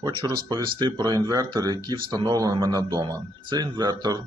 Хочу розповісти про інвертор, який встановлений у мене вдома. Цей інвертор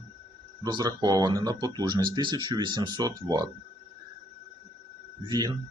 розрахований на потужність 1800 Вт. Він,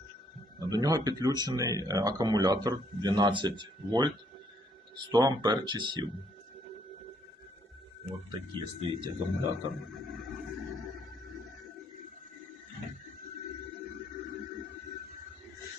до нього підключений е, акумулятор 12 вольт 100 ампер часів. Ось такий стоїть акумулятор.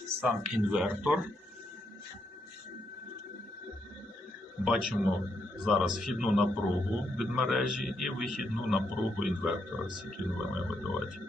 Сам інвертор. Бачимо зараз вхідну напругу від мережі і вихідну напругу інвертора, скільки він має видавати.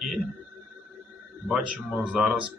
І бачимо зараз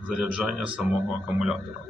заряджання самого акумулятора.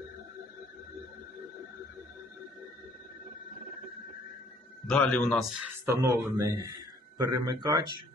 Далі у нас встановлений перемикач,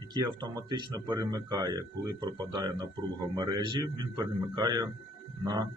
який автоматично перемикає, коли пропадає напруга в мережі, він перемикає на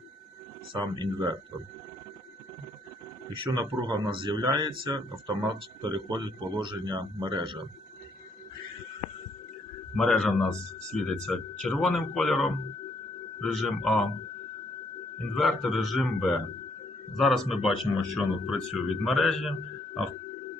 сам інвертор. Якщо напруга в нас з'являється, автомат переходить в положення мережа. Мережа в нас світиться червоним кольором, режим А, інвертор режим Б. Зараз ми бачимо, що воно працює від мережі,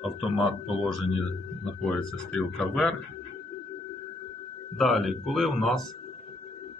автомат в положенні знаходиться стрілка вверх. Далі, коли у нас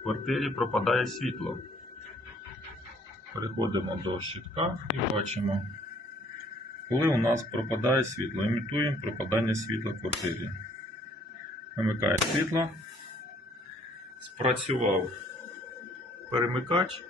в квартирі пропадає світло. Переходимо до щитка і бачимо, коли у нас пропадає світло. Імітуємо пропадання світла в квартирі. Вимикає світло. Спрацював перемикач.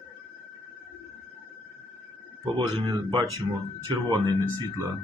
Положення бачимо, червоне світло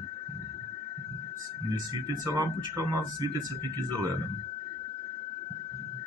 не світиться лампочка у нас, світиться тільки зеленим.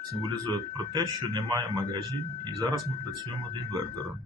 Символізує про те, що немає мережі, і зараз ми працюємо з інвертором.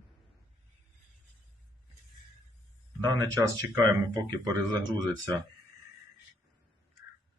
Даний час чекаємо, поки перезагрузиться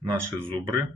наші зубри.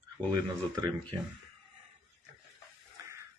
Хвилина затримки.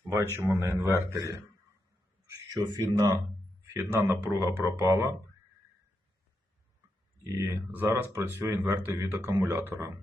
Бачимо на інвертері, що вхідна, вхідна напруга пропала. І зараз працює інвертор від акумулятора.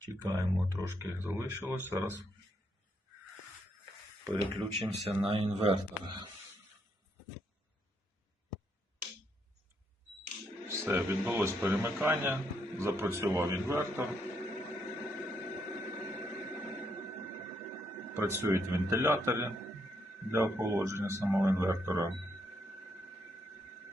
Чекаємо, трошки залишилось. Зараз переключимося на інвертор. Все, відбулось перемикання, запрацював інвертор. Працюють вентилятори для охолодження самого інвертора.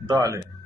Далі.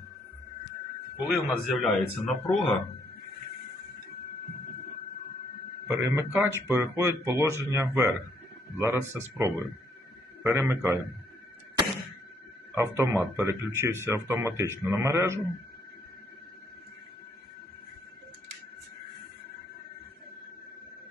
Коли у нас з'являється напруга, перемикач переходить положення вверх. Зараз це спробуємо. Перемикаємо. Автомат переключився автоматично на мережу.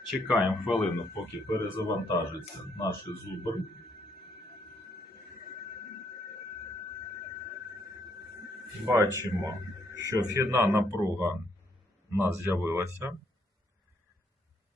Чекаємо хвилину, поки перезавантажиться наші зубри. Бачимо, що вхідна напруга у нас з'явилася,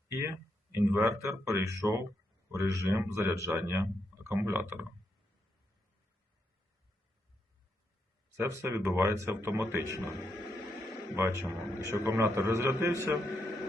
і інвертор перейшов в режим заряджання акумулятора. Це все відбувається автоматично. Бачимо, якщо акумулятор розрядився,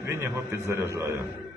він його підзаряджає,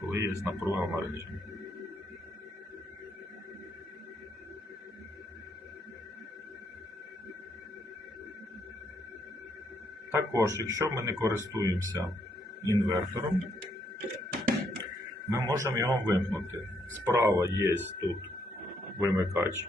коли є напруга мережі. Також, якщо ми не користуємося інвертором, ми можемо його вимкнути. Справа є тут вимикач,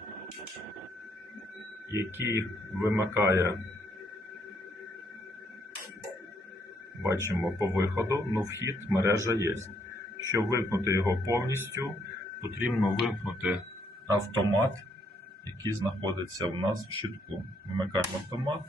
який вимикає, бачимо по виходу, але вхід мережа є. Щоб вимкнути його повністю, потрібно вимкнути автомат, який знаходиться у нас в щитку. Вимикаємо автомат.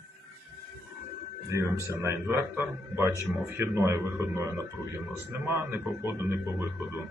Дивимося на інвертор, бачимо вхідної виходної напруги у нас нема, ні по входу, ні по виходу.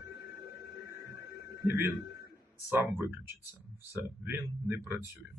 І він сам виключиться. Все, він не працює.